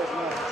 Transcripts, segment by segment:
does not.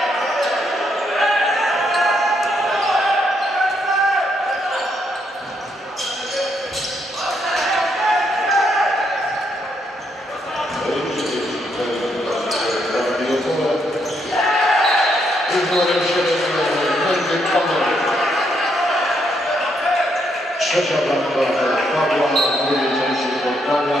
Trzecia bramka dla Pawła, drugie części spotkania.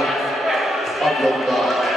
Pawlowka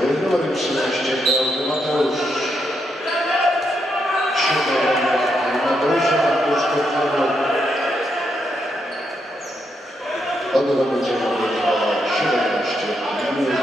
Numer 13 Klaudy Mateusz. Siódmy Mateusza Mateuszko Karol. Odnowa będzie modlitwa 17. Numer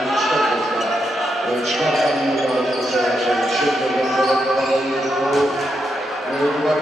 4. Czwarta minuta rozpoczęła się 7. Numer 2. Numer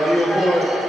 2.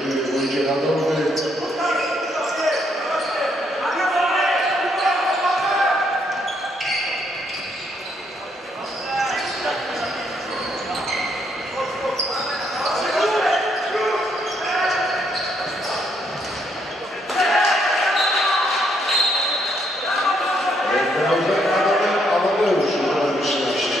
Amadeusz, numer 13. Dariusz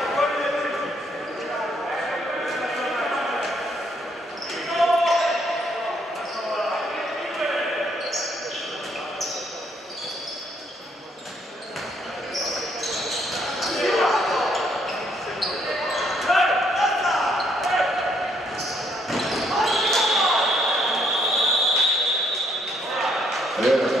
Yeah.